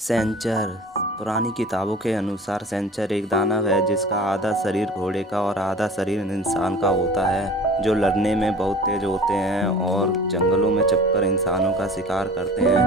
सेंचर। पुरानी किताबों के अनुसार सेंचर एक दानव है, जिसका आधा शरीर घोड़े का और आधा शरीर इंसान का होता है, जो लड़ने में बहुत तेज होते हैं और जंगलों में चपकर इंसानों का शिकार करते हैं।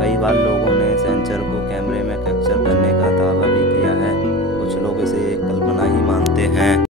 कई बार लोगों ने सेंचर को कैमरे में कैप्चर करने का दावा भी किया है। कुछ लोग इसे एक कल्पना ही मानते हैं।